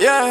Yeah.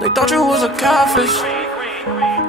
They thought you was a catfish.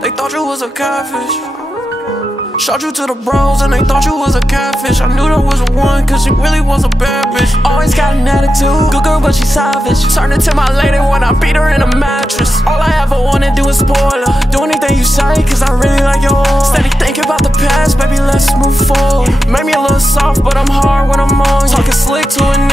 They thought you was a catfish. Shot you to the bros and they thought you was a catfish. I knew there was a one, cause she really was a bad bitch. Always got an attitude, good girl, but she savage. Turn into my lady when I beat her in a mattress. All I ever wanna do is spoil her. Do anything you say, cause I really like your Steady thinking about the past, baby, let's move forward. Made me a little soft, but I'm hard when I'm on. Talking slick to a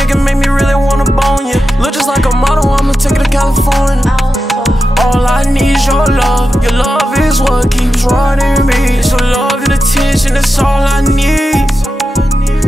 All I need is your love. Your love is what keeps running me. It's your love and attention, that's all I need.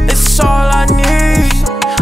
It's all I need.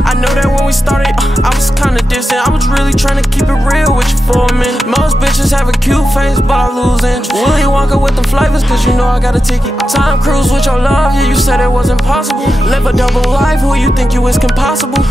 I know that when we started, uh, I was kinda distant. I was really trying to keep it real with you for a minute. Most bitches have a cute face, but I lose interest. Willy Wonka with the flavors, cause you know I got a ticket. Time cruise with your love, yeah, you said it wasn't possible. Live a double life, who you think you is impossible?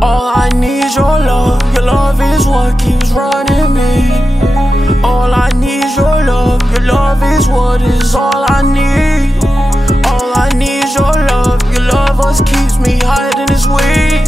All I need is your love. Your love is what keeps running is all I need. All I need is your love. Your love us keeps me than this weed.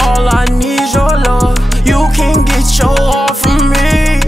All I need is your love. You can get your heart from me.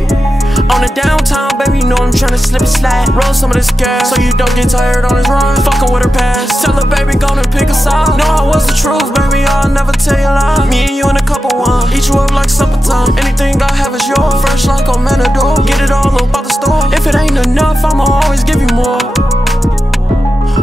On the downtown, baby, you know I'm tryna slip and slide. Roll some of this gas so you don't get tired on this run. Fuckin' with her past. Tell her, baby, gonna pick a side. Know I was the truth, baby, I'll never tell you lie. Me and you in a couple one. Eat you up like supper time. Anything I have is yours. Fresh like a Matador. Get it all up out the store. If it ain't enough, I'ma always give you more.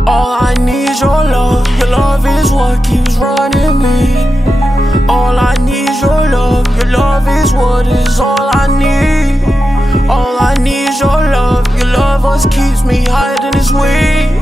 All I need is your love. Your love is what keeps running me. All I need is your love. Your love is what is all I need. All I need is your love. Your love us keeps me hiding this week.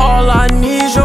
All I need is your